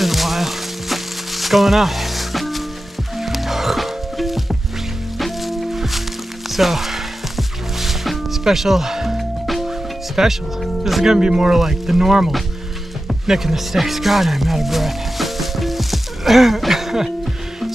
been a while. What's going on? So, special, special. This is gonna be more like the normal Nick the Sticks. God, I'm out of breath.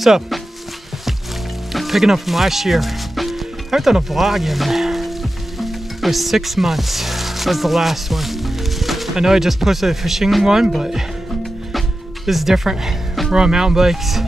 so, picking up from last year, I haven't done a vlog in it was six months was the last one. I know I just posted a fishing one, but this is different. We're on mountain bikes.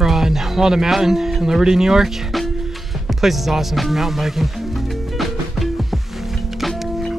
We're on Walnut Mountain in Liberty, New York. The place is awesome for mountain biking.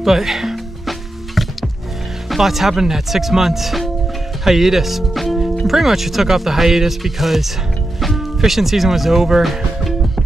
But lots happened in that six months hiatus. And pretty much took off the hiatus because fishing season was over.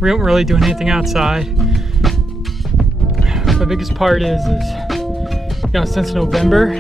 We weren't really doing anything outside. The biggest part is, is you know, since November,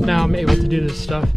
now I'm able to do this stuff.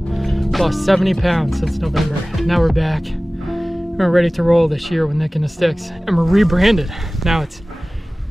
Lost 70 pounds since November. Now we're back. We're ready to roll this year with Nick and the Sticks. And we're rebranded. Now it's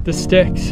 The Sticks.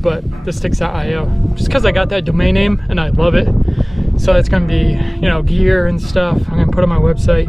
But thesticks.io. Just because I got that domain name and I love it. So it's gonna be, you know, gear and stuff. I'm gonna put on my website.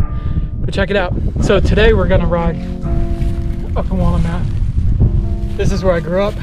But check it out. So today we're gonna ride up in Walnut. This is where I grew up,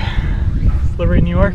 Liberty, New York.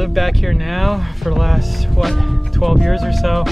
I live back here now for the last, what, 12 years or so.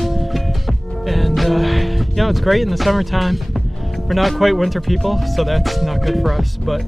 And, uh, you know, it's great in the summertime. We're not quite winter people, so that's not good for us. But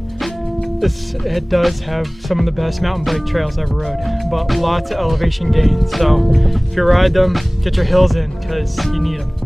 this, it does have some of the best mountain bike trails I've rode, but lots of elevation gains. So if you ride them, get your hills in because you need them.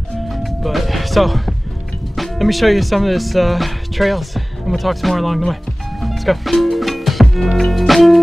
But so let me show you some of this uh, trails and we'll talk some more along the way. Let's go.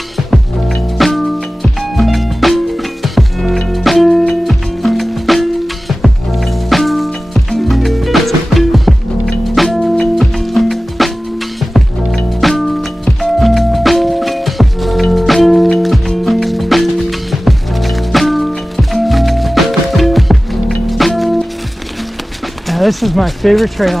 This is my favorite trail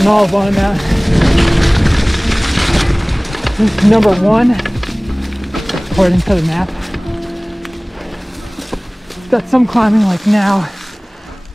in all of Walnut Mountain. This is number one, according to the map. Got some climbing like now.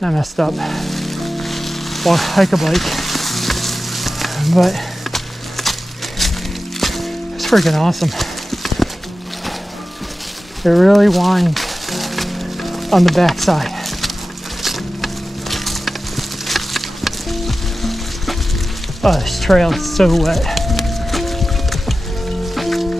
I messed up. Walk, hike a bike. But it's freaking awesome. It really winds on the backside. Oh, this trail is so uh, wet.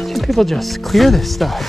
Can people just clear this stuff?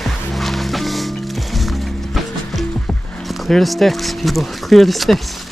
Clear the sticks, people. Clear the sticks.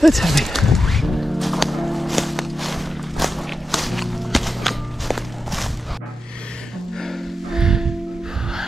That's heavy.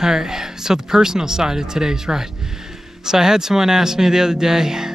All right, so the personal side of today's ride. So I had someone ask me the other day,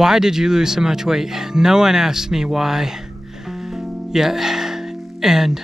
why did you lose so much weight? No one asked me why yet. And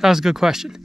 that was a good question.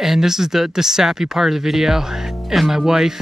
And this is the, the sappy part of the video. And my wife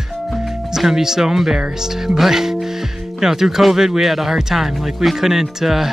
is to be so embarrassed. But, you know, through COVID, we had a hard time. Like, we couldn't, uh,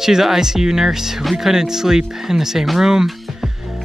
she's an ICU nurse. We couldn't sleep in the same room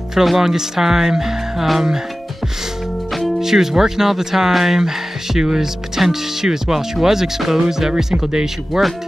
for the longest time. Um, she was working all the time. She was potential. She was well. She was exposed every single day she worked.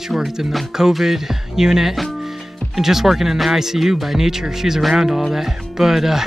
She worked in the COVID unit and just working in the ICU by nature. She's around all that. But uh,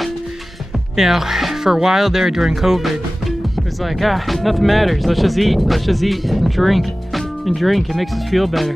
you know, for a while there during COVID, it was like ah, nothing matters. Let's just eat. Let's just eat and drink and drink. It makes us feel better.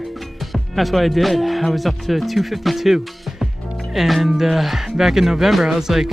That's what I did. I was up to 252, and uh, back in November, I was like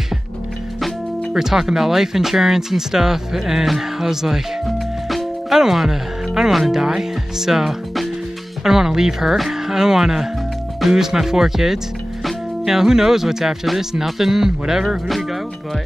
we are talking about life insurance and stuff, and I was like, I don't want to, I don't want to die, so I don't want to leave her. I don't want to lose my four kids. You know, who knows what's after this? Nothing, whatever. Who do we go? But,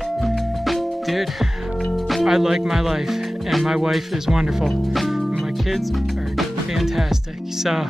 dude, I like my life, and my wife is wonderful, and my kids are fantastic. So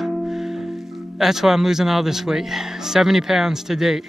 that's why I'm losing all this weight 70 pounds to date.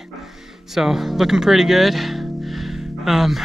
So, looking pretty good um,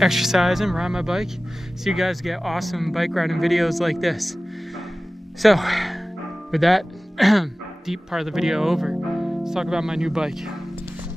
exercising, ride my bike, so you guys get awesome bike riding videos like this. So, with that deep part of the video over, let's talk about my new bike.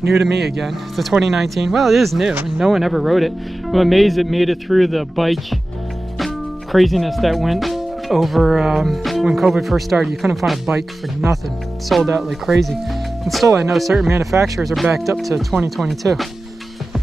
New to me again. It's a 2019. Well, it is new, and no one ever rode it. I'm amazed it made it through the bike craziness that went over um, when COVID first started. You couldn't find a bike for nothing. It sold out like crazy. And still, I know certain manufacturers are backed up to 2022.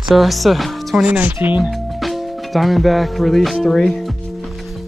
So it's a 2019 Diamondback Release 3.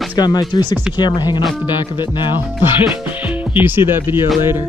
It's got my 360 camera hanging off the back of it now, but you see that video later.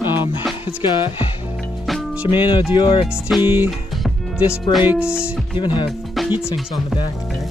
Um, it's got Shimano Deore XT, disc brakes, even have heat sinks on the back there.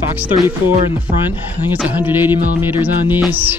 Fox 34 in the front. I think it's 180 millimeters on these.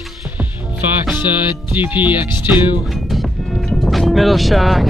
Fox uh, DPX2. Middle shock.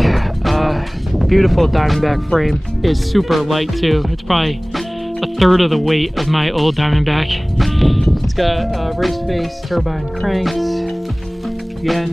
Uh, beautiful Diamondback frame. Is super light too. It's probably a third of the weight of my old Diamondback. It's got uh, race face turbine cranks. Again,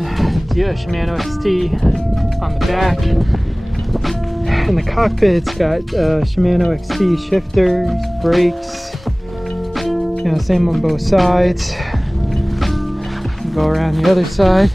yeah, Shimano XT on the back. In the cockpit, it's got uh, Shimano XT shifters, brakes, you know, same on both sides. Go around the other side.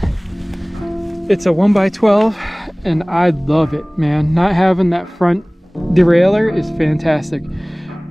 It's a 1x12 and I love it, man. Not having that front derailleur is fantastic.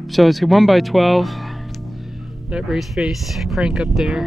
So it's a 1x12. That race face crank up there.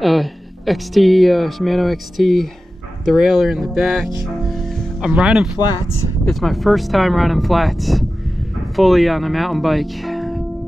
Uh, XT, uh, Shimano XT derailleur in the back. I'm riding flats. It's my first time riding flats fully on a mountain bike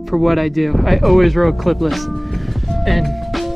for what I do. I always rode clipless. And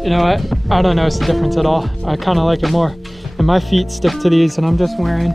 you know, I, I don't notice the difference at all. I kind of like it more. And my feet stick to these and I'm just wearing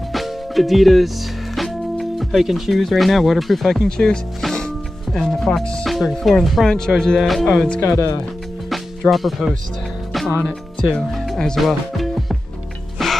Adidas hiking shoes right now, waterproof hiking shoes. And the Fox 34 in the front shows you that. Oh, it's got a dropper post on it too, as well.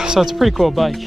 So it's a pretty cool bike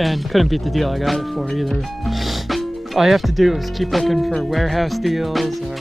and couldn't beat the deal I got it for either. All you have to do is keep looking for warehouse deals or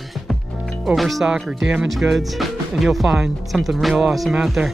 overstock or damaged goods and you'll find something real awesome out there.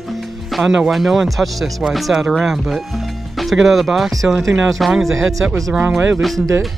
I don't know why no one touched this, why it sat around, but took it out of the box. The only thing that was wrong is the headset was the wrong way, loosened it,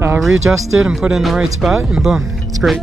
uh, readjusted and put it in the right spot and boom, it's great.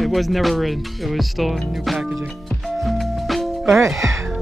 It was never ridden, it was still in new packaging. All right,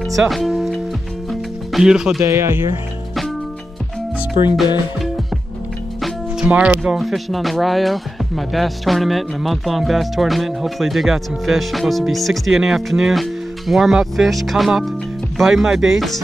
so beautiful day out here, spring day. Tomorrow going fishing on the Rio, my bass tournament, my month-long bass tournament, and hopefully dig out some fish. It's Supposed to be 60 in the afternoon. Warm up fish, come up, bite my baits.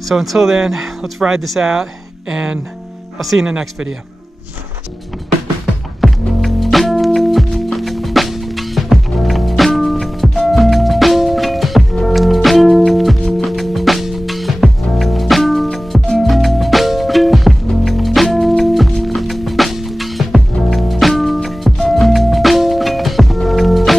So until then, let's ride this out and I'll see you in the next video.